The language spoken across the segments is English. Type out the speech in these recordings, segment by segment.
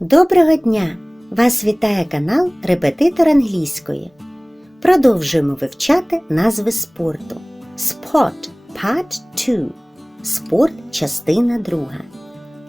Доброго дня! Вас вітає канал Репетитор англійської. Продовжуємо вивчати назви спорту. Sport Part 2. Спорт частина 2.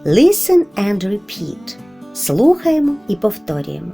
Listen and repeat. Слухаємо і повторюємо.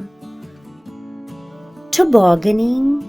Tobogganing,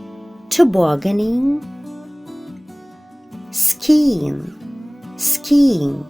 tobogganing. Skiing, skiing.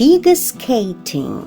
Figure skating,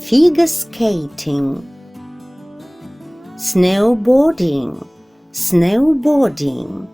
figure skating. Snowboarding, snowboarding.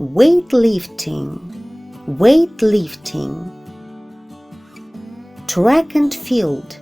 Weightlifting, weightlifting. Track and field,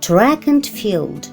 track and field.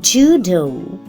Judo,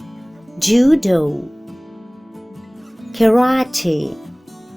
judo. Karate,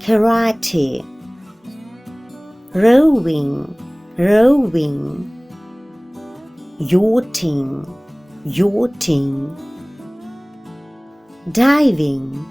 karate rowing, rowing, yachting, yachting, diving,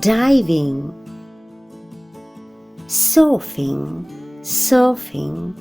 diving, surfing, surfing,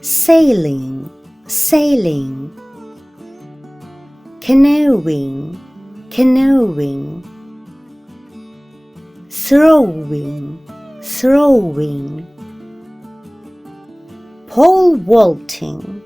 sailing, sailing, canoeing, canoeing, throwing, throwing, pole vaulting,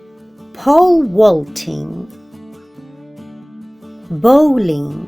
pole vaulting, bowling,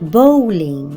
bowling,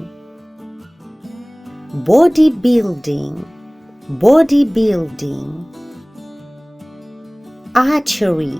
bodybuilding, bodybuilding, archery,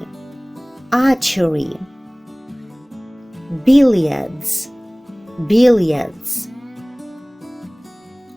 archery, billiards, billiards.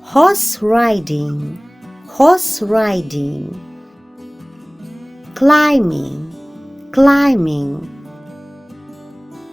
Horse riding, horse riding, climbing, climbing,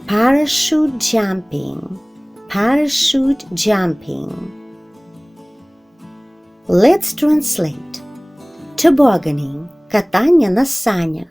parachute jumping, parachute jumping. Let's translate. Tobogganing – катання на санях.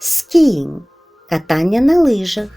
Skiing – катання на лижах.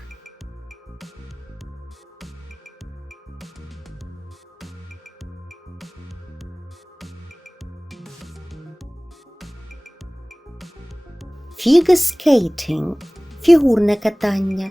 Фігскейтинг – фігурне катання.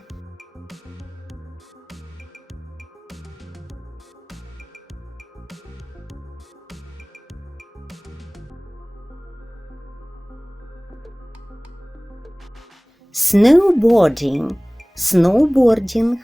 Snowboarding – сноубордінг.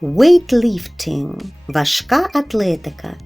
Weightlifting – важка атлетика.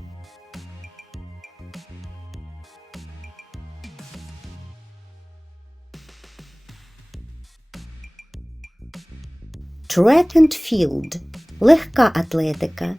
Track and field – легка атлетика.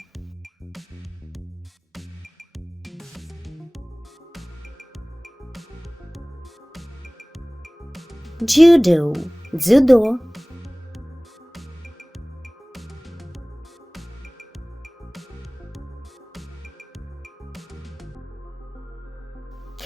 Judo – дзюдо.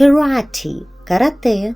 Karate – карате.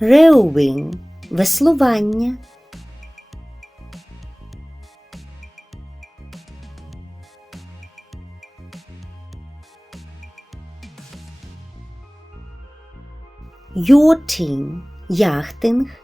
Rowing – веслування. Yachting – яхтинг.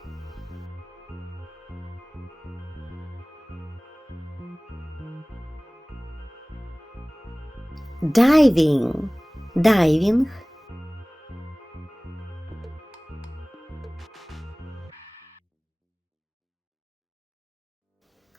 Diving – дайвінг.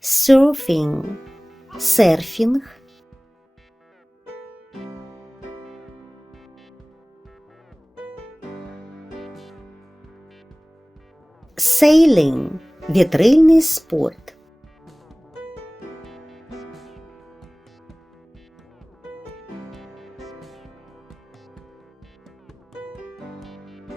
Surfing – серфінг. Sailing – вітрильний спорт.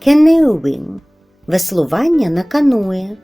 Кенеуін веслування на каное.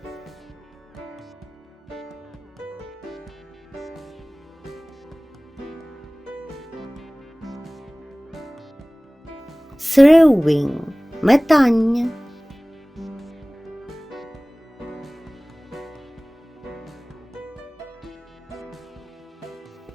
Среуін метання.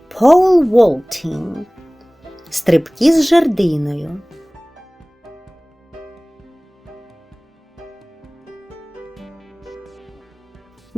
Пол Волтінг стрибки з жердиною.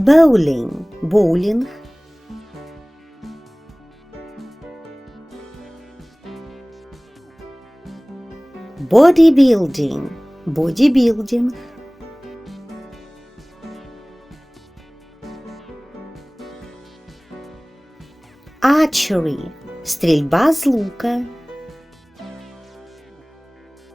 Боулінг боулінг. Бодібілдінг бодібілдінг. Арчері стрільба з лука.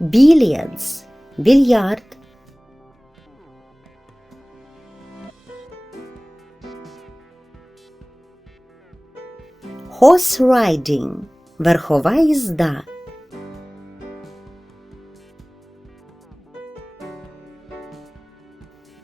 Billiards – більярд. Horse riding – верхова їзда.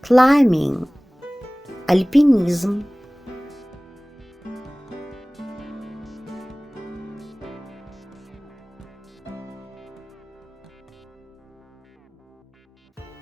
Climbing – альпінізм.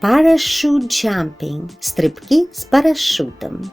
Parachute jumping – стрибки з парашутом.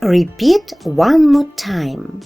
Repeat one more time.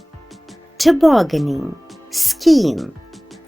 Tobogganing, skiing,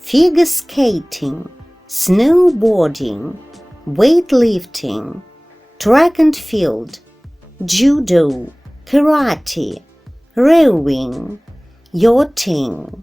figure skating, snowboarding, weightlifting, track and field, judo, karate, rowing, yachting,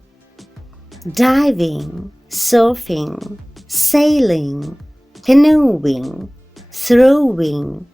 diving, surfing, sailing, canoeing, throwing,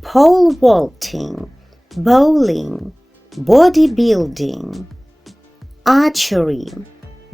pole vaulting, bowling, bodybuilding, archery,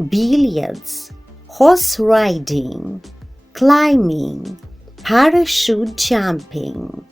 billiards, horse riding, climbing, parachute jumping.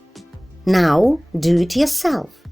Now do it yourself.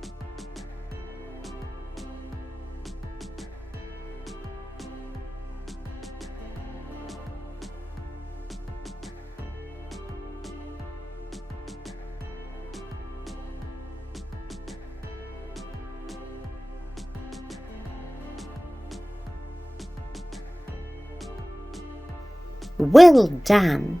Well done!